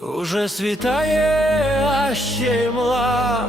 Уже світає, а ще й мла,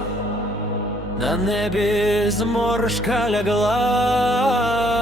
на небі зморшка лягла.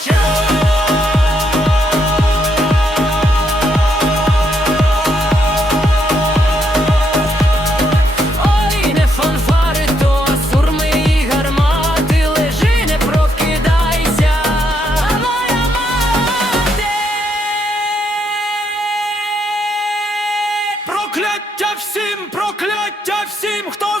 Прокляття всім, прокляття всім, хто